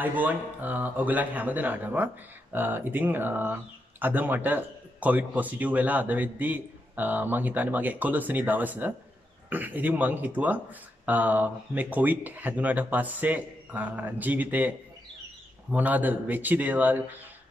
අයිබෝන් uh, ඔගලන් හැම දෙනාටම uh, ඉතිං uh, අද මට කොවිඩ් පොසිටිව් වෙලා අද වෙද්දී මං හිතන්න මගේ කොලොසනි දවස ඉතින් මං හිතුවා මේ කොවිඩ් හැදුනට පස්සේ ජීවිතය මොනාද වෙච්චි දේවල්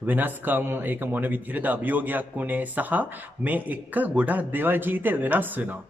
වෙනස්කම් ඒක මොන විදිහට අභියෝගයක් වුණේ සහ මේ එක්ක ගොඩක් දේවල් ජීවිතය වෙනස් වෙනවා.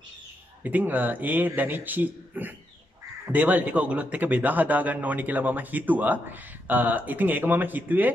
ඉතිං ඒ දැනිච්චි දේවල් ටික ඔගලොත් එක බෙදා හදාගන්න ඕනි කියලා මම හිතුවා. ඉතින් ඒක මම හිතුවේ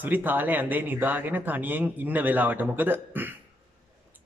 සුරි තාලේ ඇඳේ නිදාගෙන තනියෙන් ඉන්න වෙලාවට. මොකද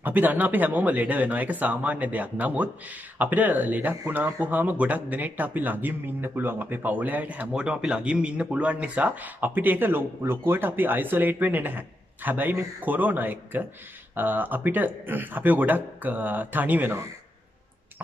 අපි දන්න අපි හැමෝම ලෙඩ වෙනවා. ඒක සාමාන්‍ය දෙයක්. නමුත් අපිට ලෙඩක් වුණාපුවාම ගොඩක් දෙනෙක්ට අපි ළඟින් ඉන්න පුළුවන්. අපේ පවුලේ අයට හැමෝටම අපි ළඟින් ඉන්න පුළුවන් නිසා අපිට ඒක ලොකුවට අපි අයිසොලේට් වෙන්නේ නැහැ. හැබැයි මේ කොරෝනා එක්ක අපිට අපි ගොඩක් තනි වෙනවා.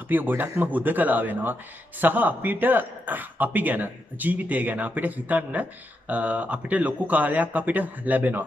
අපි ගොඩක්ම හුද කලා වෙනවා. සහ අපිට අපි ගැන ජීවිතය ගැන අපිට හිතන්න අපිට ලොකු කාලයක් අපිට ලැබෙනවා.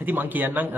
ඇති මං කියන්නම්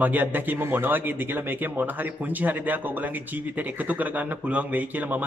මගේ අදැකීම මොනවගේ දිගල මේක මොනහරි පුංචි හරි දෙයක් ඔගලන්ගේ ජීවිතයට එකතු කරගන්න පුළුවන් වෙයි කියල ම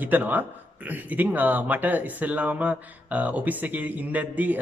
හිතනවා. ඉතිං මට ඉස්සල්ලාම ඔපිස් එක ඉන්දැද්දී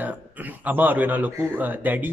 අමාරු වෙන ලොකු දැඩි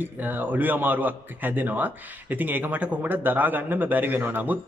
ඔලු අමාරුවක් හැදෙනවා. ඉතින් ඒක මට කොහොමට දරාගන්නම බැරි වෙනවා. නමුත්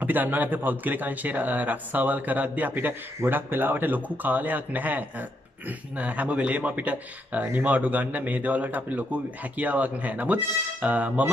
අපි දන්නවා අපේ පෞද්ගලිකංශය රක්සාවල් කරද්දී අපිට ගොඩක් වෙලාවට ලොකු කාලයක් නැහැ හැම වෙලේම අපිට නිමාඩු ගන්න මේ දේවල්වලට අපි ලොකු හැකියාවක් නැහැ. නමුත් මම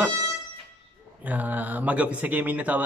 මගේ ඔෆිස් එකේම ඉන්න තව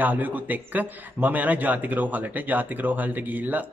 යාළුවෙකුත් එක්ක මම යන ජාතික රෝහලට. ජාතික රෝහලට ගිහිල්ලා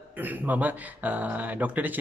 මම ඩොක්ටර්ට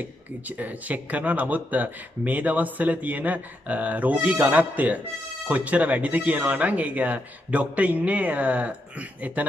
චෙක් කරනවා. නමුත් මේ දවස්වල තියෙන රෝගී ඝනත්වය කොච්චර වැඩිද කියනවා නම් ඒක ඩොක්ටර් ඉන්නේ එතන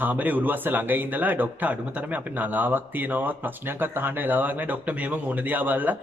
කාමරේ උළුවස්ස ළඟ ඉඳලා ඩොක්ටර් අඩුම තරමේ අපිට නලාවක් තියෙනවා ප්‍රශ්නයක්වත් අහන්න වෙලාවක් නැහැ. ඩොක්ටර් මෙහෙම මුණ දිහා බලලා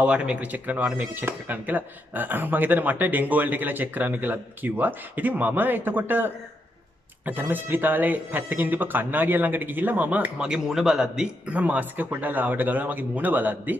ආවට මේක චෙක් කරනවා ආවට මේක චෙක් කරන්න කියලා මම හිතන්නේ මට ඩෙන්ගු වලට කියලා චෙක් කරන්න කියලා කිව්වා. ඉතින් මම එතකොට එතනම ස්පිරිතාලේ පැත්තකින් තිබ්බ කණ්ණාඩිය ළඟට ගිහිල්ලා මම මගේ මූණ බලද්දි මම මාස්ක පොඩ්ඩක් ලාවට ගලවලා මගේ මූණ බලද්දි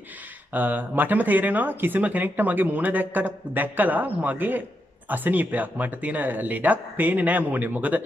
මටම තේරෙනවා කිසිම කෙනෙක්ට මගේ මූණ දැක්කට දැක්කලා මගේ අසනීපයක් මට තියෙන ලෙඩක් පේන්නේ නෑ මූණේ. මොකද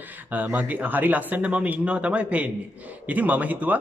මගේ හරි ලස්සනට මම ඉන්නවා තමයි පේන්නේ. ඉතින් මම හිතුවා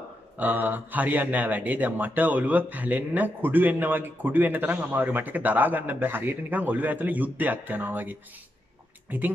හරියන්නේ නෑ වැඩේ. දැන් මට ඔළුව පැලෙන්න කුඩු වෙන්න වගේ කුඩු වෙන්න තරම් අමාරුයි. මට ඒක දරා ගන්න බෑ. හරියට නිකන් ඔළුව ඇතුලේ යුද්ධයක් යනවා වගේ. ඉතින්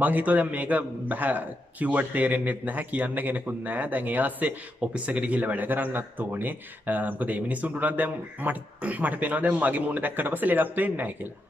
මං හිතුවා දැන් මේක බෑ කිව්වට තේරෙන්නෙත් නැහැ කියන්න කෙනෙකුත් නැහැ. දැන් ඒ ආස්සේ ඔෆිස් එකට ගිහිල්ලා වැඩ කරන්නත් ඕනේ. මොකද මේ මිනිස්සුන්ට උනත් දැන් මට මට පේනවා දැන් මගේ මූණ දැක්කට පස්සේ ලෙඩක් පේන්නේ නැහැ කියලා.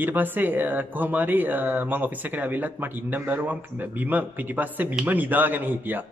ඊට පස්සේ කොහොම හරි මම ඔෆිස් එකට ඇවිල්ලත් මට ඉන්න බැරුවම් බිම පිටිපස්සේ බිම නිදාගෙන හිටියා.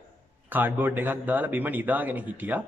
කාඩ්බෝඩ් එකක් දාලා බිම නිදාගෙන හිටියා.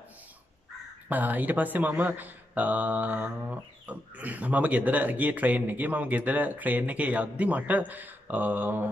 ඊට පස්සේ මම මම ගෙදර ගිය ට්‍රේන් එකේ මම ගෙදර ට්‍රේන් එකේ යද්දි මට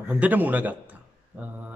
හොඳට මුණ ගත්තා.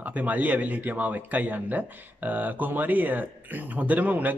අපේ මල්ලි ඇවිල්ලා හිටියා මාව එක්කයි යන්න. කොහොම හරි හොඳටම උණ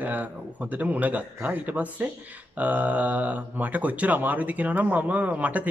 හොඳටම උණ ගත්තා. ඊට පස්සේ මට කොච්චර අමාරුද කියනවා නම් මම මට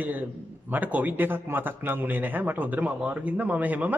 මට කොවිඩ් එකක් මතක් නම් උනේ නැහැ. මට හොඳටම අමාරු හින්දා මම හැමම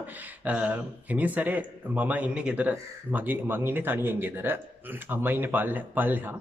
හිමින් සැරේ මම ඉන්නේ ගෙදර මගේ මං ඉන්නේ තනියෙන් ගෙදර. අම්මා ඉන්නේ පල්ලෙහා.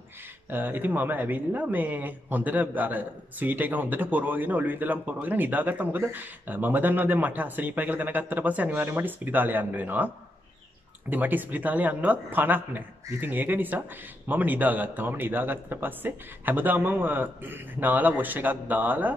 ඉතින් මම ඇවිල්ලා මේ හොඳට අර ස්වීට් එක හොඳට පොරවගෙන ඔළුවේ ඉඳලම පොරවගෙන නිදාගත්තා. මොකද මම දන්නවා දැන් මට අසනීපයි කියලා දැනගත්තට පස්සේ අනිවාර්යයෙන්ම මට ස්පිරිතාලේ යන්න වෙනවා. ඉතින් මට ස්පිරිතාලේ යන්නවත් පණක් නැහැ. ඉතින් ඒක නිසා මම නිදාගත්තා. මම නිදාගත්තට පස්සේ හැමදාම මම නාලා වොෂ් එකක් දාලා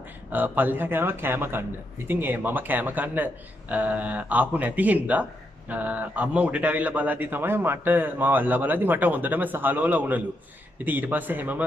පල්ලෙහාට යනවා කෑම කන්න. ඉතින් ඒ මම කෑම කන්න ආපු නැති හින්දා අම්මා උඩට ඇවිල්ලා බලද්දි තමයි මට මාව අල්ලා බලද්දි මට හොඳටම සහලවලා වුණලු. ඉතින් ඊට පස්සේ හැමම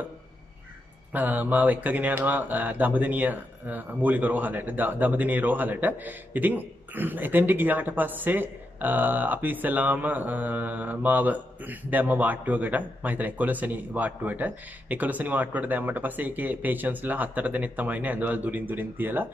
මාව එක්කගෙන යනවා දඹදනිය මූලික රෝහලට දඹදනිය රෝහලට. ඉතින් එතෙන්ට ගියාට පස්සේ අපි ඉස්සලාම මාව දැම්ම වාට්ටුවකට මම හිතන්නේ 11 වෙනි වාට්ටුවට. 11 වෙනි වාට්ටුවට දැම්මට පස්සේ ඒකේ පේෂන්ස්ලා හතර දෙනෙක් තමයි ඉන්නේ ඇඳවල් දුරින් දුරින් තියලා.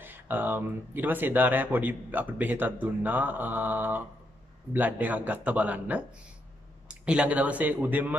ඊට පස්සේ එදා රෑ පොඩි අපිට බෙහෙතක් දුන්නා. බ්ලඩ් එකක් ගත්ත බලන්න. ඊළඟ දවසේ උදෙන්ම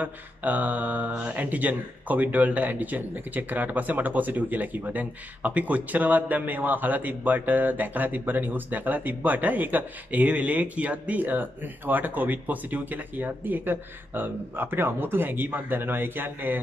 ඇන්ටිජන් කොවිඩ් වලට ඇන්ටිජන් එක චෙක් කරාට පස්සේ මට පොසිටිව් කියලා කිව්වා. දැන් අපි කොච්චරවත් දැන් මේවා අහලා තිබ්බට දැකලා තිබ්බට නිවුස් දැකලා තිබ්බට ඒක ඒ වෙලේ කියද්දි ඔයාට කොවිඩ් පොසිටිව් කියලා කියද්දි ඒක අපිට අමුතු හැඟීමක් දැනෙනවා. ඒ කියන්නේ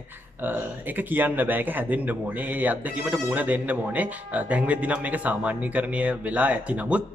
එක කියන්න බෑක හැදෙන්න්න මෝනේ ඒ අත්දැකීමට මුණ දෙන්න මෝනේ දැන් වෙද්දි නම් මේක සාමාන්‍යකරණය වෙලා ඇති නමුත්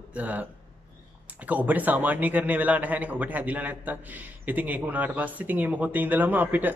එක ඔබට සාමාන්‍ය කරණය වෙලා නැහැනේ. ඔබට හැදිලා නැත්තම්. ඉතින් ඒක උනාට පස්සේ ඉතින් මේ මොහොතේ ඉඳලම අපිට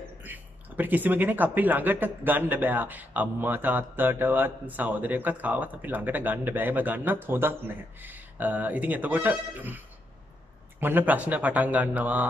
අපිට කිසිම කෙනෙක් අපි ළඟට ගන්න බෑ. අම්මා තාත්තටවත් සහෝදරයෙක්වත් කාවත් අපි ළඟට ගන්න බෑම ගන්නත් හොඳත් නැහැ. ඉතින් එතකොට ඔන්න ප්‍රශ්න පටන් ගන්නවා.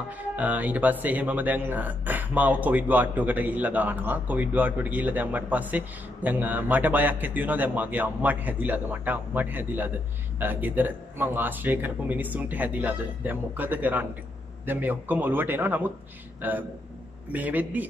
ඊට පස්සේ එහෙමම දැන් මාව කොවිඩ් වාට්ටුවකට ගිහිල්ලා දානවා. කොවිඩ් වාට්ටුවට ගිහිල්ලා දැම්මට පස්සේ දැන් මට බයක් ඇති වෙනවා. දැන් මගේ අම්මට හැදිලාද මට? අම්මට හැදිලාද? ගෙදර මං ආශ්‍රය කරපු මිනිස්සුන්ට හැදිලාද? දැන් මොකද කරන්නේ? දැන් මේ ඔක්කොම ඔලුවට එනවා. නමුත් මේ වෙද්දි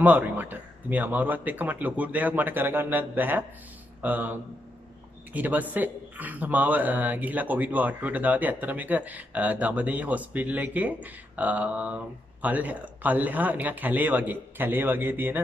අමාරුයි මට. මේ අමාරුවත් එක්ක මට ලොකු දෙයක් මට කරගන්නත් බැහැ ඊට පස්සේ මාව ගිහිලා කොවිඩ් වාට්ටුවට දාති ඇත්තර මේක දඹදී හොස්පිටල් එකේ පල් පල්ලෙහා නික කැලේ වගේ කැලේ වගේ තියෙන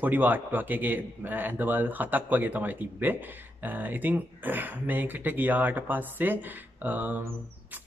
පොඩි වාට්ටුවක්ගේ ඇඳවල් හතක් වගේ තමයි තිබ්බේ. ඉතින් මේකට ගියාට පස්සේ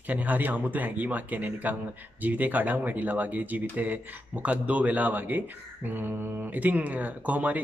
කැන හරි අමුතු හැඟීමක් කැනෙ නිකං ජීවිතය කඩම් වැටිලා වගේ ජීවිතය මොකක්දෝ වෙලා වගේ. ඉතින් කොහොමරි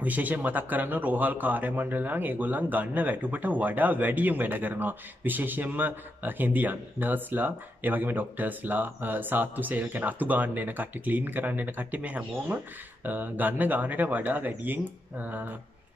විශේෂයෙන් මතක් කරන්න රෝහල් කාර්ය මණ්ඩලයන් ඒගොල්ලන් ගන්න වැටුපට වඩා වැඩියෙන් වැඩ කරනවා විශේෂයෙන්ම හින්දියන් නර්ස්ලා ඒ වගේම ඩොක්ටර්ස්ලා සාත්තු සේවක කෙන අතු ගන්න එන කට්ටිය ක්ලීන් කරන්න එන කට්ටිය මේ හැමෝම ගන්න ගානට වඩා වැඩියෙන්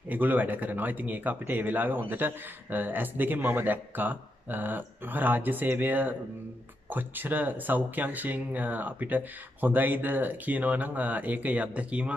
ඒගොල්ලෝ වැඩ කරනවා. ඉතින් ඒක අපිට ඒ වෙලාවේ හොඳට ඇස් දෙකෙන් මම දැක්කා. රාජ්‍ය සේවය කොච්චර සෞඛ්‍යංශයෙන් අපිට හොඳයිද කියනවනම් ඒක අත්දැකීම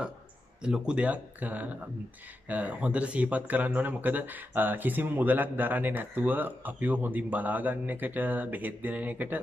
ලොකු දෙයක් හොඳට සිහිපත් කරන්න ඕන. මොකද කිසිම මුදලක් දරන්නේ නැතුව අපිව හොඳින් බලාගන්න එකට බෙහෙත් දෙන එකට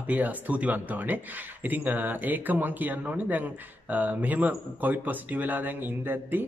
අපි ස්තුතිවන්ත වනේ ඉතිං ඒක මං කියන්න ඕනේ. දැන් මෙහෙම කොයිට් පොසිටි වෙලා දැන් ඉන්දැද්දී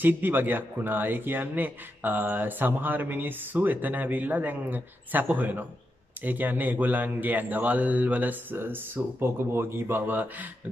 සිද්ධි වගයක් වුණා. ඒ කියන්නේ සමහර මිනිස්සු එතන ඇවිල්ලා දැන් සැප හොයනවා. ඒ කියන්නේ ඒගොල්ලන්ගේ ඇඳවල් වල සුපෝකභෝගී බව.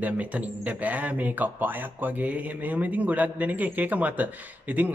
දැන් මෙතන ඉන්න බෑ මේක අපායක් වගේ. එහෙම එහෙම. ඉතින් ගොඩක් දෙනෙක් එක එක මත. ඉතින්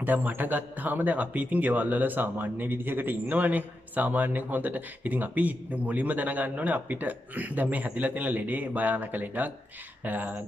දැන් මට ගත්තාම දැන් අපි ඉතින් ගෙවල් වල සාමාන්‍ය විදිහකට ඉන්නවනේ. සාමාන්‍යයෙන් හොඳට. ඉතින් අපි මුලින්ම දැනගන්න ඕනේ අපිට දැන් මේ හැදිලා තියෙන ලෙඩේ භයානක ලෙඩක්.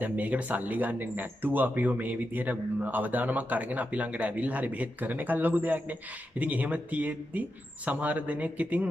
දැන් මේකට සල්ලි ගන්න නැතුව අපිව මේ විදිහට අවදානමක් අරගෙන අපි ළඟට ඇවිල්ලා හරි බෙහෙත් කරන එක ලොකු දෙයක් නේ. ඉතින් එහෙම තියෙද්දි සමහර දෙනෙක් ඉතින්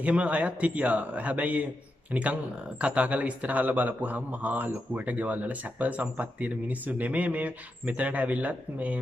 එහෙම අයත් හිටියා. හැබැයි නිකං කතා කල විස්තරහල බලපුහම් මහා ලොකුවට ගෙවල් වල සැප සම්පත් තියෙන මිනිස්සු නෙමේ මේ මෙතනට ඇවිල්ලත් මේ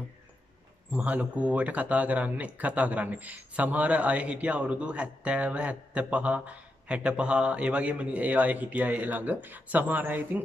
මහා ලොකුවට කතා කරන්නේ කතා කරන්නේ. සමහර අය හිටිය අවුරුදු හැත්තෑව හැත්ත පහ හැට පහ ඒවගේම ඒ අය හිටිය ළඟ. සමහර ඉතින්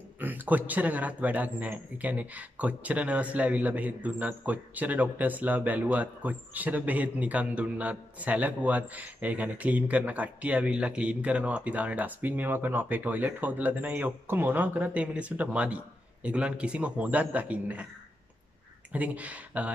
කොච්චර කරත් වැඩක් නෑ. එකැනෙ කොච්චර නර්ස්ලා ඇවිල්ල බෙහෙත් දුන්නත් කොච්චර ඩොක්ටර්ස්ලා බැලුවත් කොච්චර බෙහෙත් නිකන් දුන්නත් සැලකුවත් ඒගැන කලීන් කරන කට්ටිය ඇවිල්ලා කලීන් කරනවා අපි දාන ඩස්පින් මේවා කරන අපේ ටොයිලට් හොදල දෙන ඔක්ක මොනා කරත් ඒ මිනිසුට මදි. එගුලන් කිසිම හොඳත් දකින්න හැ ඉතින්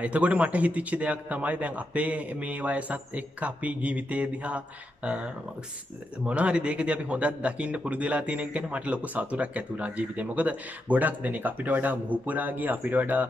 එතකොට මට හිතිච්ච දෙයක් තමයි දැන් අපේ මේ වයසත් එක් අපි ජීවිතය දිහා මොනහරි දෙකද අපි හොඳත් දකින්න පුරුදුලා තියෙන ගැන මට ලොකු සතුරක් ඇතුරා ජීවිතය මොකද ගොඩක් දෙනෙක් අපිට වඩා මුහුපුරාගේ අපිට වඩා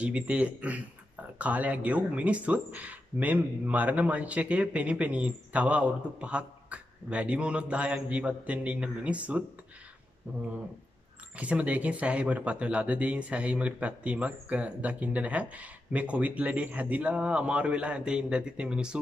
ජීවිතය කාලයක් ගෙව් මිනිස්සුත් මේ මරණ මංශකය පෙනි පෙනී තව අවුරුදු පහක් වැඩිම වුණොත් දායක් ජීවත්තෙන්ට ඉන්න මිනිස්සුත් කිසිම දෙකින් සෑහීමට පත්ව ලද දෙයින් සැහීමකට පැත්වීමක් දකින්න නැහැ. මේ කොවිත් ලඩේ හැදිලා අමාරු වෙලා ඇතයින් දැතිත මිනිසු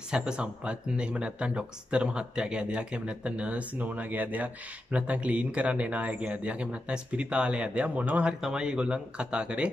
සැප සම්පත් එහම නැත්තන් ඩොක්ස්තර මහත්තයාගේ දෙයක් එම නැත්ත නර්ස් නෝනගේ දෙයක් නැත්තන් කලීන් කරන්න එනායගේ දෙයක් එම නැත්ත ස්පිරිතාලය දෙයක් මොනව හරි තමයි ගොල්ලන් කතා කරේ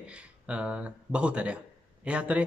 බහුතරයක්. ඒ අතරේ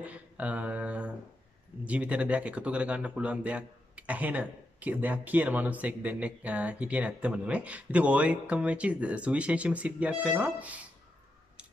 ජීවිතර දෙයක් එකතු කරගන්න පුළුවන් දෙයක් ඇහෙන දෙයක් කියන මනුස්සෙක් දෙන්නෙක් හිටිය නැත්තම නෙවේ ඉති ඕයකම වෙච්චි සුවිශේෂම සිද්ධියක් වෙනවා.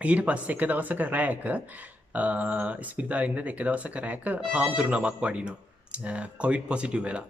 ඊට පස්ස එක දවසක රෑක ස්පිතාලින්ද දෙක දවසක රෑක හාමුදුරු නමක් වඩිනවා. කොවිඩ් පොසිටිව් වෙලා.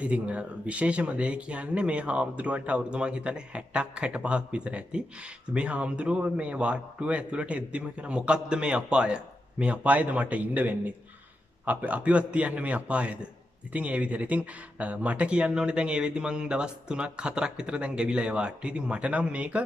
ඉතිං විශේෂම දේ කියන්නේ මේ හාමුදුරුවන්ට අවුරුදුමක් හිතන හැටක් හැට පහක් විතර ඇති. මේ හාමුදුරුව මේ වාට්ටුව ඇතුළට එද්දිම කෙන මොකක්ද මේ අපාය? මේ අපායද මට ඉන්ඩ වෙන්නේ? අප අපිවත් තියන්න මේ අපායද? ඉතින් ඒ විදිහට ඉතින් මට කියන්න ඕනේ දැන් ඒ වෙද්දි මං දවස් 3ක් 4ක් විතර දැන් ගෙවිලා ඒවාට. ඉතින් මට නම් මේක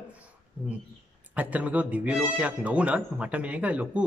ඇත්තටම කිව්වොත් දිව්‍ය ලෝකයක් නොවුණත් මට මේක ලොකු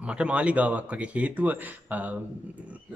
මට මාලිගාවක් වගේ හේතුව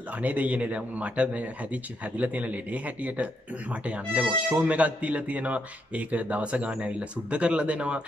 අනේ දෙයනේ දැන් මට හැදිච් හැදිලා තියෙන ලෙඩේ හැටියට මට යන්න වොෂ්රූම් එකක් දීලා තියෙනවා. ඒක දවස ගාන ඇවිල්ලා සුද්ධ කරලා දෙනවා.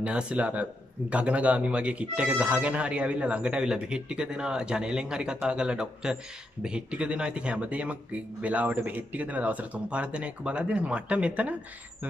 නර්ස්ලා අර ගගනගාමි වගේ කිට් එක ගහගෙන හරි ඇවිල්ලා ළඟට ඇවිල්ලා බෙහෙත් ටික දෙනවා. ජනේලෙන් හරි කතා කරලා ડોක්ටර් බෙහෙත් ටික දෙනවා. ඉතින් හැමදේම වෙලාවට බෙහෙත් ටික දෙන දවසට තුන් පාර දෙන එක බලද්දී මට මෙතන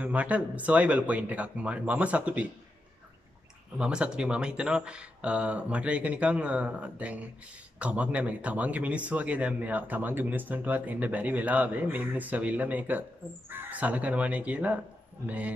මට සර්වයිවල් පොයින්ට් එකක් මම සතුටුයි. මම සතුටි මම හිතනවා මට ඒක නිකං දැන් කමක් නැමයි තමන්ගේ මිනිස්සු වගේ දැම් මෙයා තමන්ගේ මිනිස්සුන්ටවත් එන්න බැරි වෙලාවේ මේ මිනිස්ස විල්ල මේක සලකනවනේ කියලා මේ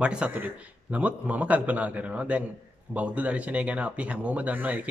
මට සතුටි නමුත් මම කල්පනා කරනවා දැන් බෞද්ධ දර්ශනය ගැන අපි හැමෝම දන්නවා. එක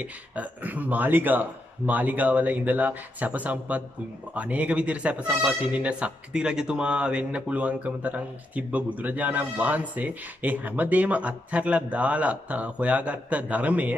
මාලිගා මාලිගාවල ඉඳලා සැප සම්පත් අනේක විදිහට සැප සම්පත් විඳින්න ශක්ති රජතුමා වෙන්න පුළුවන්කම තරම් තිබ්බ බුදුරජාණන් වහන්සේ ඒ හැමදේම අත්හැරලා දාලා හොයාගත්ත ධර්මය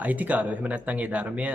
අයිතිකාරව එහෙම නැත්නම් ඒ ධර්මය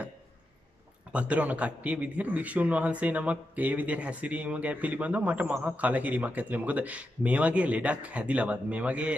පතරවන කට්ටිය විදිහට භික්ෂුන් වහන්සේ නමක් ඒ විදිහට හැසිරීම ගැන පිළිබඳව මට මහා කලකිරීමක් ඇති වෙනවා. මොකද මේ වගේ ලෙඩක් හැදිලවත් මේ වගේ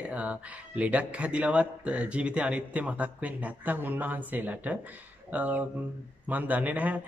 ලෙඩක් හැදිලවත් ජීවිතේ අනිත්‍ය මතක් වෙන්නේ නැත්නම් උන්වහන්සේලාට මන් දන්නේ නැහැ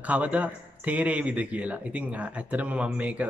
කවදා තේරේවිද කියලා. ඉතින් ඇත්තටම මම මේක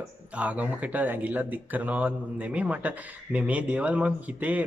ආගමකට ඇඟිල්ලක් දික් කරනවා නෙමෙයි මට මේ මේ දේවල් මං හිතේ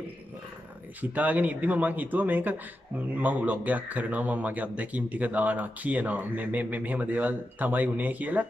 හිතාගෙන ඉද්දිම මං හිතුව මේක මම ව්ලොග් එකක් කරනවා මම මගේ අත්දැකීම් ටික දානවා කියනවා මේ මේ මෙහෙම දේවල් තමයි උනේ කියලා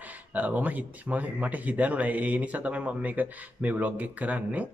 මම හිත මට හිතනුණා ඒ නිසා තමයි මම මේක මේ ව්ලොග් එක කරන්නේ.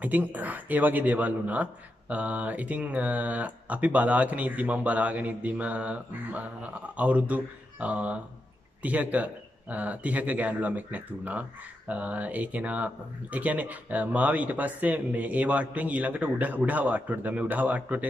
ඉතින් ඒ වගේ දේවල් වුණා. ඉතිං අපි බලාගෙන ඉද්දි මම බලාගෙන ඉද්දිම අවුරුදු තිහක තිහක ගෑනු ළමෙක් නැති වුණා ඒ කෙනා ඒ කියන්නේ මාව ඊට පස්සේ මේ ඒ වාට්ටුවෙන් ඊළඟට උඩ උඩ වාට්ටුවට තමයි උඩ වාට්ටුවට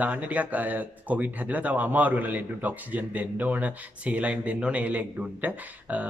දාන්න ටිකක් කොවිඩ් හැදිලා තව අමාරු වෙන ලෙඩුන්ට ඔක්සිජන් දෙන්න ඕන සේලයින් දෙන්න ඕන ඒ ලෙඩුන්ට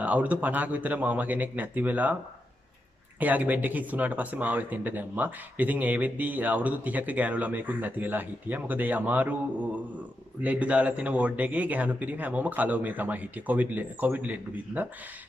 අවුරුදු 50ක විතර මාමා කෙනෙක් නැති වෙලා එයාගේ බෙඩ් එක හිස්සුනාට පස්සේ මාව එතෙන්ට දැම්මා. ඉතින් ඒ වෙද්දි අවුරුදු 30ක ගෑනු ළමයෙකුත් නැති වෙලා හිටියා. මොකද ඒ අමාරු ලෙඩ දාලා තියෙන වෝඩ් එකේ ගැහණු පිරිමි හැමෝම කලවමේ තමයි හිටියේ. කොවිඩ් කොවිඩ් ලෙඩ වින්දා.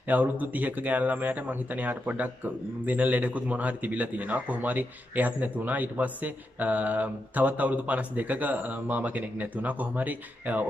ඒ අවුරුදු 30ක ගෑනු ළමයාට මං හිතන්නේ යාට පොඩ්ඩක් වෙන ලෙඩකුත් මොන හරි තිබිලා තියෙනවා. කොහොම හරි එයාත් නැති වුණා. ඊට පස්සේ තවත් අවුරුදු 52ක මාමා කෙනෙක් නැති වුණා. කොහොම හරි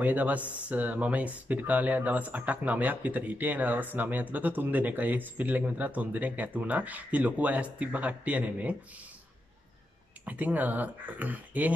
ඔය දවස් මම ස්පිරිතාලය දවස් 8ක් 9ක් විතර හිටියේ. දවස් 9 ඇතුළත 3 දෙනෙක් ඒ ස්පිරිතාලෙක විතර 3 දෙනෙක් නැති වුණා. ඉතින් ලොකු අයස් තිබ්බ කට්ටිය නෙමේ. ඉතිං ඒ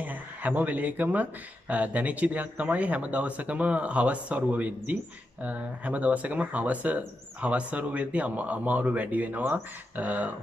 හැම වෙලේකම දැනෙච්චි දෙයක් තමයි හැම දවසකම හවස් වරුව වෙද්දි හැම දවසකම හවස හවස්සරු වෙද්දි අමාරු වැඩි වෙනවා.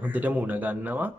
හොඳට මුණ ගන්නවා.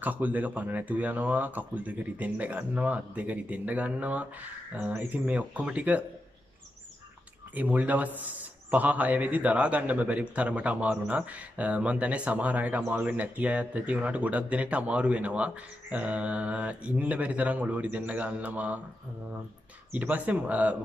කකුල් දෙක පණ නැතුව යනවා. කකුල් දෙක රිතෙන්ඩ ගන්නවා. අත් දෙක රිතෙන්ඩ ගන්නවා. ඉතින් මේ ඔක්කොම ටික ඒ මුල් දවස් පහ හයවෙදි දරා ගන්නම බැරි තරමට අමාරුණා මන් දැනේ සමහර අයට අමාරු වෙන්නේ නැති අයත් ඇති වුණාට ගොඩක් දෙනෙක්ට අමාරු වෙනවා. ඉන්න බැරි තරම් ඔලෝරි දෙන්න ගන්නවා. ඊට පස්සේ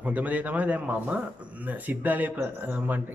හොඳම දේ තමයි දැන් මම සිද්ධාලේප මන්ට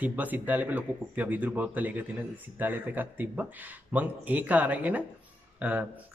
තිබ්බ සිද්ධාලේප ලොකු කුප්පිය විදුරු බෝතලයක තියෙන සිද්ධාලේප එකක් තිබ්බා. මං ඒක අරගෙන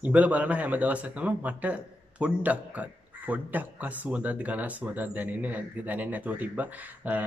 ඉබල බලන හැම දවසකම මට පොඩ්ඩක්වත් පොඩ්ඩක්වත් සුවඳක් ගණන් සුවඳක් දැනෙන්නේ නැති දැනෙන්නේ නැතුව තිබ්බා.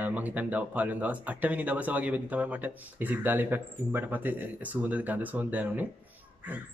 මම හිතන්නේ දව පළවෙනි දවස් 8 වෙනි දවස වගේ වෙදි තමයි මට ඒ සිද්ධාලේපයක් ඉම්බට පස්සේ සුවඳ ගඳ සුවඳ දැනුනේ.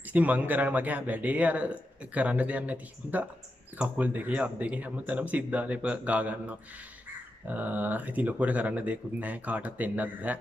ඉතින් මං කරන්නේ මගේ වැඩේ අර කරන්න දෙයක් නැති හින්දා කකුල් දෙකේ අත් දෙකේ හැමතැනම සිද්ධාලේප ගා ගන්නවා. ඉතින් ලොකුවට කරන්න දෙයක්වත් නැහැ. කාටවත් එන්නත් බෑ.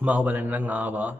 මාව බලන්නම් ආවා.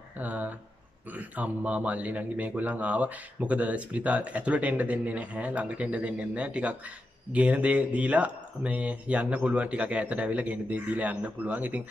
අම්මා මල්ලි නංගි මේගොල්ලන් ආවා මොකද ස්පිරිතා ඇතුළට එන්න දෙන්නේ නැහැ ළඟට එන්න දෙන්නේ නැහැ ටිකක් ගේන දේ දීලා මේ යන්න පුළුවන් ටිකක් ඈතට ඇවිල්ලා ගේන දේ දීලා යන්න පුළුවන්. ඉතින්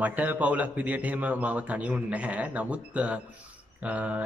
මට පවුලක් විදියට එහෙම මාව තනියුන් නැහැ. නමුත්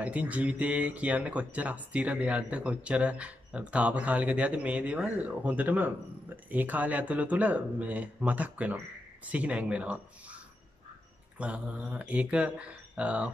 ඉතින් ජීවිතේ කියන්නේ කොච්චර අස්තිර දෙයක්ද කොච්චර තාපකාලික දෙයක්ද මේ දේවල් හොඳටම ඒ කාලය ඇතුළ තුළ මතක් වෙනවා. සිහි නැංවෙනවා. ඒක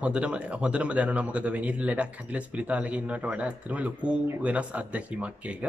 හොඳටම හොඳටම දැනුණා මොකද වෙනිල් ලෙඩක් හැදිලා ස්පිරිතාලෙක ඉන්නවට වඩා ඇත්තටම ලොකු වෙනස් අත්දැකීමක් ඒක.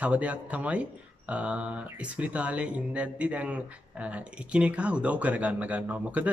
තව දෙයක් තමයි ස්පිරිතාලේ ඉඳද්දි දැන් එකිනෙකා උදව් කරගන්න ගන්නවා. මොකද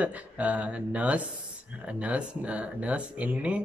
නර්ස් නර්ස් නර්ස් එන්නේ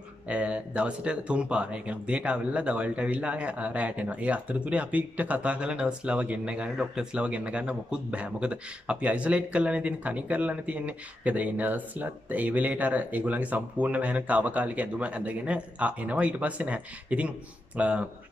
දවසට තුන් පාරයි. ඒ කියන්නේ උදේට අවිල්ලා දවල්ට අවිල්ලා රැයට එනවා. ඒ අතරතුරේ අපිට කතා කරලා නර්ස්ලව ගෙන්න ගන්න, ડોක්ටර්ස්ලව ගෙන්න ගන්න මොකුත් බෑ. මොකද අපි අයිසොලේට් කරලානේ තියෙන්නේ, තනි කරලානේ තියෙන්නේ. ඒකද ඒ නර්ස්ලත් ඒ වෙලේට අර ඒගොල්ලන්ගේ සම්පූර්ණ වැහෙන తాවකාලික ඇඳුම ඇඳගෙන එනවා ඊට පස්සේ නැහැ.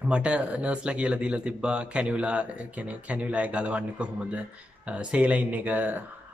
ඉතින් මට නර්ස්ලා කියලා දීලා තිබ්බා කැනියුලා කෙනෙක් කැනියුලාය ගලවන්නේ කොහොමද? සේලයින් එක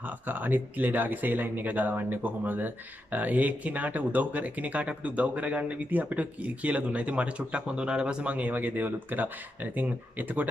අනිත් ලෙඩාගේ සේලයින් එක ගලවන්නේ කොහොමද ඒ කෙනාට උදව් කර එකිනෙකාට අපිට උදව් කරගන්න විදිහ අපිට කියලා දුන්නා. ඉතින් මට චුට්ටක් හොඳ වුණාට පස්සේ මම ඒ වගේ දේවලුත් කරා. ඉතින් එතකොට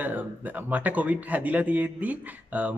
මට කොවිඩ් හැදිලා තියෙද්දි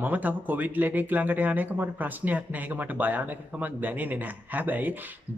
මම තව කොවිඩ් ලෙඩෙක් ළඟට යන එක මට ප්‍රශ්නයක් නෑ. ඒක මට භයානකකමක් දැනෙන්නේ නෑ. හැබැයි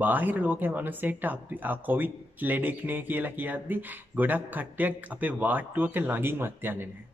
බාහිර ලෝකයේ මිනිස්සෙක්ට අපි කොවිඩ් ලෙඩෙක් නේ කියලා කියද්දි ගොඩක් කට්ටියක් අපේ වාට්ටුවක ළඟින්වත් යන්නේ නෑ.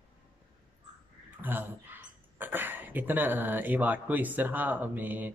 එතන ඒ වාට්ටුව ඉස්සරහා මේ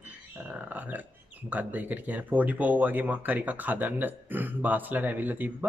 මොකක්ද එකට කියන පෝඩිපෝ වගේ මක් හරිකක් හදන්න බාස්ලට ඇවිල්ල තිබ්බ.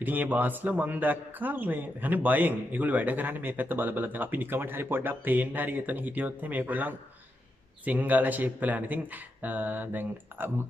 ඉතින් ඒ බාස්ල මන් දැක්කා මේ හනි බයෙන්. ඉගුල වැඩ කරන්න මේ පැත්ත බලබල අපි නිකමට හරි පොඩ්ඩක් පේෙන් හරි එතන හිටියොත් මේ කොල්ලන් සිංගල ශේප්පලා නතින් දැන්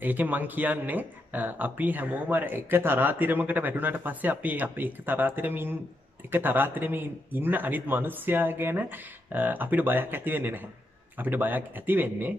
ඒක මං කියන්නේ අපි හැමෝමර එක තරාතිරමකට වැටුණට පස්සේ අපි අප එක තරාතිරමින් එක තරාතිරම ඉන්න අනිත් මනුස්්‍යයා ගැන අපිට බයක් ඇති වෙන්නේ නැහැ. අපිට බයක් ඇති වෙන්නේ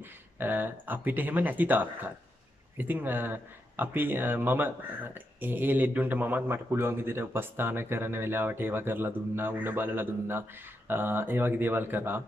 අපිට එහෙම නැති තාක්කල්. ඉතිං අපි මම ඒ ලෙඩ්ඩුන්ට මමත් මට පුළුවන් විදිහට උපස්ථාන කරන වෙලාවට ඒවා කරලා දුන්නා, උණ බලලා දුන්නා. ඒ වගේ දේවල් කරා.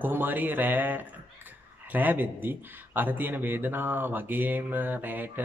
කොහොම හරි රෑ රෑ වෙද්දි අර තියෙන වේදනා වගේම රෑට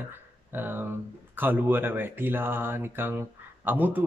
කළුවර වැටිලා නිකන් අමුතු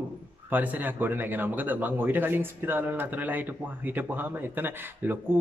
පරිසරයක් ගොඩ නැගෙන මොකද මං ඔයිට කලින් ස්පිතාලවල නතරලා හිටපු හිටපුවාම එතන ලොකු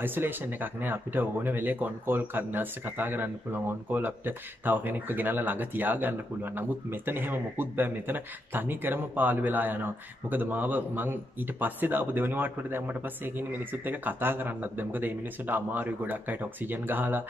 අයිසොලේෂන් එකක් නෑ අපිට ඕන වෙලේ කොන්කෝල් නර්ස් කතා කරන්න පුළුවන් ඔන්කෝල් අපිට තව කෙනෙක්ව ගෙනල්ලා ළඟ තියාගන්න පුළුවන් නමුත් මෙතන එහෙම මොකුත් බෑ මෙතන තනි කරම පාළු වෙලා යනවා මොකද මාව මං ඊට පස්සේ දාපු දෙවෙනි වාට්ටුවට දැම්මට පස්සේ කියන මිනිස්සුත් එක්ක කතා කරන්නත් බෑ මොකද මේ මිනිස්සුන්ට අමාරුයි ගොඩක් අයට ඔක්සිජන් ගහලා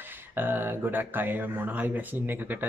ගොඩක් අය මොන හරි මැෂින් එකකට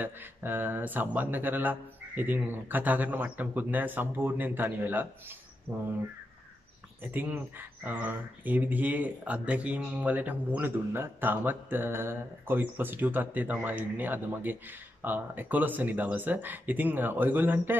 සම්බන්ධ කරලා ඉතින් කතා කරන මට්ටමකුත් නෑ සම්පූර්ණයෙන් තනි වෙලා. ඉතින් ඒ විදිහේ අත්දැකීම් වලට මූුණ දුන්න තාමත් කොවිත් පොසිටිය් තත්ත්වය තමයි ඉන්නේ. අද මගේ එකොලොස්සනි දවස. ඉතිං ඔයගොල්ලන්ට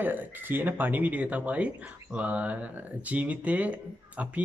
කියන පණිවිඩිය තමයි ජීවිතේ අපි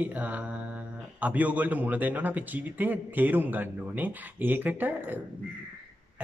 අභියෝගොල්ට මුණ දෙන්නවන අපි ජීවිතය තේරුම් ගන්න ඕනේ. ඒකට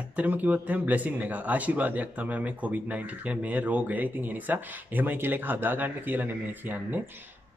ඇත්තරම කිවොත්තම බ්ලෙසින් එක ආශිර්වාදයක් තමයි මේ කොවිD-19 කියන මේ රෝගය. ඉතින් ඒ නිසා එහෙමයි කියලා එක හදාගන්න කියලා නෙමෙයි කියන්නේ.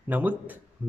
නමුත්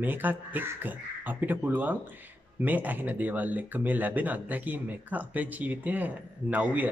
මේකත් එක්ක අපිට පුළුවන් මේ ඇහෙන දේවල් එක්ක මේ ලැබෙන අත්දැකීම් එක්ක අපේ ජීවිතය නව්‍ය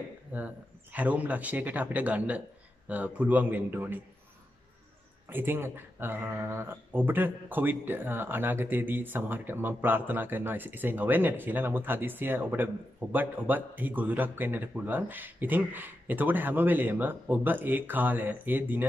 හැරවුම් ලක්ෂයකට අපිට ගන්න පුළුවන් වෙන්න ඕනේ. ඉතිං ඔබට කොවිඩ් අනාගතයේදී සමහරට මම ප්‍රාර්ථනා කරනවා එසේ නොවෙන්නට කියලා. නමුත් හදිසිය ඔබට ඔබත් ඔබත් එහි ගොදුරක් වෙන්නට පුළුවන්. ඉතිං එතකොට හැමවෙලේම ඔබ ඒ කාලය ඒ දින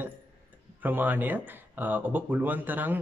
ප්‍රමාණය ඔබ පුළුවන් තරම්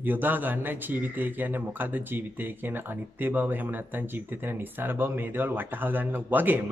යොදා ගන්න ජීවිතය කියන්නේ මොකද්ද? ජීවිතය කියන අනිත්‍ය බව එහෙම නැත්නම් ජීවිතේ තියෙන නිස්සාර බව මේ දේවල් වටහා ගන්න වගේම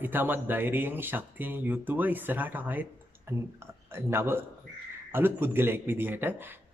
ඊටමත් ධෛර්යයෙන් ශක්තියෙන් යුතුව ඉස්සරහට ආයෙත් නව අලුත් පුද්ගලයෙක් විදිහට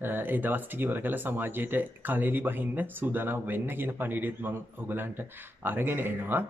ඒ දවස් ටික ඉවර කළ සමාජයට කලෙලි බහින්න සූදානම් වෙන්න කියන පණිවිඩයත් මම ඔයගලන්ට අරගෙන එනවා.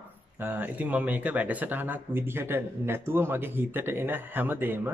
ඉතින් මම මේක වැඩසටහනක් විදිහට නැතුව මගේ හිතට එන හැමදේම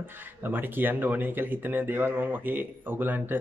මට කියන්න ඕනේ කියලා හිතන දේවල් මම ඔහේ ඔයගලන්ට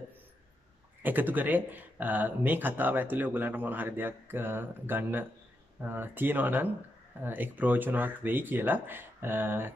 එකතු කරේ මේ කතාව ඇතුලේ ඔයගලන්ට මොන හරි දෙයක් ගන්න තියෙනවා නම් එක් ප්‍රයෝජනයක් වෙයි කියලා.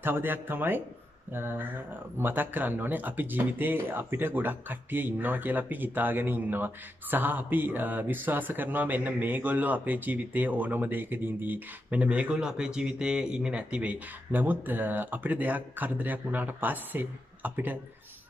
තව දෙයක් තමයි මතක් කරන්න ඕනේ අපි ජීවිතේ අපිට ගොඩක් කට්ටිය ඉන්නවා කියලා අපි හිතාගෙන ඉන්නවා සහ අපි විශ්වාස කරනවා මෙන්න මේගොල්ලෝ අපේ ජීවිතේ ඕනම දෙයකදීදී මෙන්න මේගොල්ලෝ අපේ ජීවිතේ ඉන්නේ නැති වෙයි. නමුත් අපිට දෙයක් කරදරයක් වුණාට පස්සේ අපිට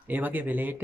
ඒ වගේ වෙලේට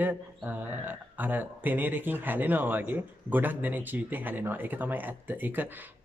අර පෙනේරකින් හැලෙනවා වගේ ගොඩක් දෙනෙක් ජීවිතේ හැලෙනවා. ඒක තමයි ඇත්ත. ඒක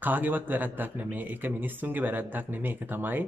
කාගේවත් වැරද්දක් නෙමෙයි. ඒක මිනිස්සුන්ගේ වැරද්දක් නෙමෙයි. ඒක තමයි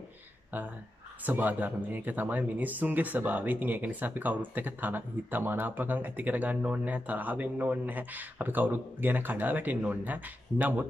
ස්වභාධර්මය ඒක තමයි මිනිස්සුන්ගේ ස්වභාවය. ඉතින් ඒක නිසා අපි කවුරුත් එක්ක තන හිත මනාපකම් ඇති කරගන්න ඕනේ නැහැ, තරහ වෙන්න ඕනේ නැහැ. අපි කවුරුත් ගැන කඩා වැටෙන්න ඕනේ නැහැ. නමුත්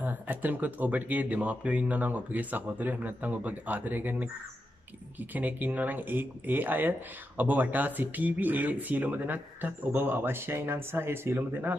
ඇත්තටම කිව්වොත් ඔබටගේ දෙමාපියෝ ඉන්නවා නම් ඔබගේ සහෝදරයෝ එහෙම නැත්නම් ඔබ ආදරය කරන කෙනෙක් ඉන්නවා නම් ඒ ඒ අය ඔබ වටා සිටීවි ඒ සියලුම දෙනාටත් ඔබ අවශ්‍යයි නම් සහ ඒ සියලුම දෙනා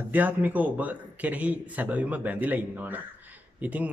අධ්‍යාත්මිකව ඔබ කෙරෙහි සැබවින්ම බැඳිලා ඉන්නවා නම් ඉතිං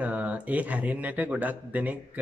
ඒ හැරෙන්නට ගොඩක් දෙනෙක්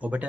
ඔබට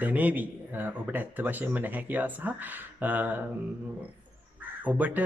දැනේවි ඔබට ඇත්ත වශයෙන්ම නැහැ කියා සහ ඔබට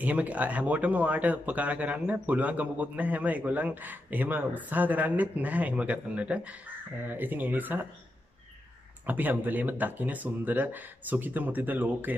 එහෙම හැමෝටම වාට උපකාර කරන්න පුළුවන් ගමුකුත් නැහැ හැම ඒගොල්ලන් එහෙම උත්සාහ කරන්නෙත් නැහැ එහෙම කරන්නට. ඉතින් ඒ නිසා අපි හැම වෙලේම දකින සුන්දර සුඛිත මුතිත ලෝකය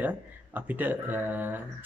අපිට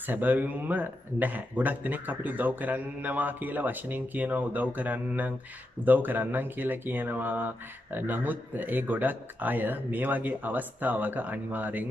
සැබවින්ම නැහැ. ගොඩක් දෙනෙක් අපිට උදව් කරන්නවා කියලා වචනෙන් කියනවා උදව් කරන්නම් උදව් කරන්නම් කියලා කියනවා. නමුත් ඒ ගොඩක් අය මේ වගේ අවස්ථාවක අනිවාර්යෙන්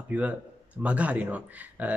අපිව මගහරිනවා.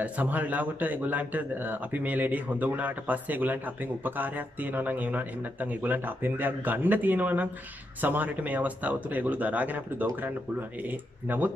සමහර වෙලාවට ඒගොල්ලන්ට අපි මේ ලෙඩේ හොඳ වුණාට පස්සේ ඒගොල්ලන්ට අපෙන් උපකාරයක් තියෙනවා නම් ඒ වුණා එහෙම නැත්නම් ඒගොල්ලන්ට අපෙන් දෙයක් ගන්න තියෙනවා නම් සමහරට මේ අවස්ථාව තුළ ඒගොල්ලෝ දරාගෙන අපිට උදව් කරන්න පුළුවන්. ඒ නමුත්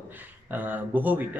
බොහෝ විට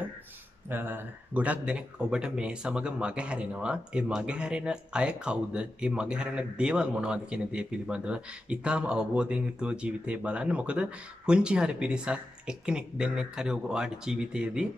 ගොඩක් දෙනෙක් ඔබට මේ සමග මග හැරෙනවා. ඒ මග හැරෙන අය කවුද? ඒ මග හැරෙන දේවල් මොනවද කියන දේ පිළිබඳව ඊටාම අවබෝධයෙන් යුතුව ජීවිතේ බලන්න. මොකද පුංචි හරි පිරිසක් එක්කෙනෙක් දෙන්නෙක් හරි ඔබ ජීවිතයේදී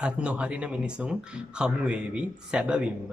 අත් නොහරින මිනිසුන් හමුවේවි සැබවින්ම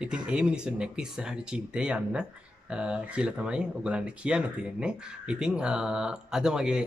ඉතින් ඒ මිනිසුන් එක්ක ඉස්සරහට ජීවිතේ යන්න කියලා තමයි ඔයගලන්ට කියන්න තියෙන්නේ. ඉතින් අද මගේ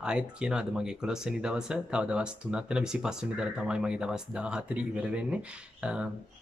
ආයෙත් කියන අද මගේ 11 වෙනි දවස තව දවස් 3ක් වෙන 25 වෙනි දවස් තමයි මගේ දවස් 14 ඉවර වෙන්නේ.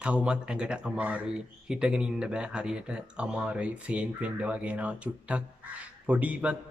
තවමත් ඇඟට අමාරුයි. හිටගෙන ඉන්න බෑ හරියට අමාරුයි. ෆේන් පෙන්ඩ වගේ නවා චුට්ටක් පොඩිවත්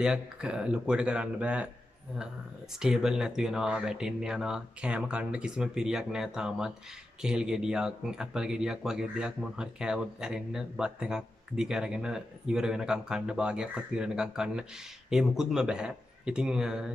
දෙයක් ලොකුවට කරන්න බෑ ස්ටේබල් නැති වෙනවා වැටෙන්න යනවා. කෑම කන්න කිසිම පිරියක් නෑ තාමත්. කෙහෙල් ගෙඩියක් ඇපල් ගෙඩියක් වගේ දෙයක් මොන හරි කෑවොත් ඇරෙන්න බත් එකක් දිග අරගෙන ඉවර වෙනකම් කන්න භාගයක්වත් ඉවර වෙනකම් කන්න. ඒ මුකුත්ම බෑ. ඉතින්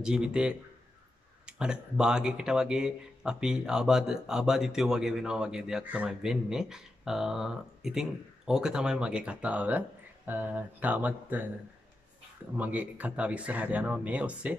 ජීවිතේ අර භාගයකට වගේ අපි ආබාධ ආබාධිතයෝ වගේ වෙනවා වගේ දෙයක් තමයි වෙන්නේ. ඉතින් ඕක තමයි මගේ කතාව. තාමත් මගේ කතා විස්සහට යනවා. මේ ඔස්සේ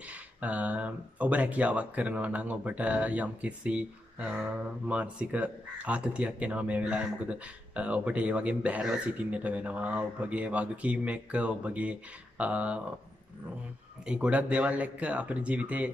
ඔබ රැකියාවක් කරනවා නම් ඔබට යම් කිසි මානසික ආතතියක් එනවා මේ වෙලාවේ. මොකද ඔබට ඒ වගේම බැහැරව සිටින්නට වෙනවා. ඔබගේ වගකීම් එක්ක ඔබගේ ඒ ගොඩක් දේවල් එක්ක අපේ ජීවිතේ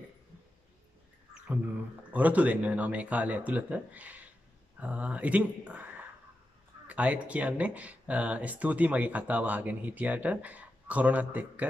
ඔරොත්තු දෙන්න වෙනවා මේ කාලය ඇතුළත. ඉතින් අයත් කියන්නේ ස්තුතියි මගේ කතාව අහගෙන හිටියට. කොරොනත් එක්ක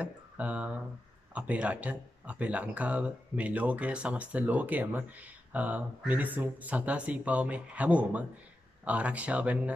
අපේ රට අපේ ලංකාව මේ ලෝකය සමස්ත ලෝකයම මිනිස්සුන් සතා සීපාවමේ හැමෝම ආරක්ෂා වෙන්න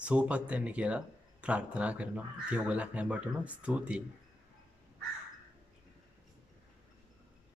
සූපත් වෙන්න කියලා ප්‍රාර්ථනා කරනවා. ඉතින් ඔයගොල්ලන් හැමෝටම ස්තුතියි.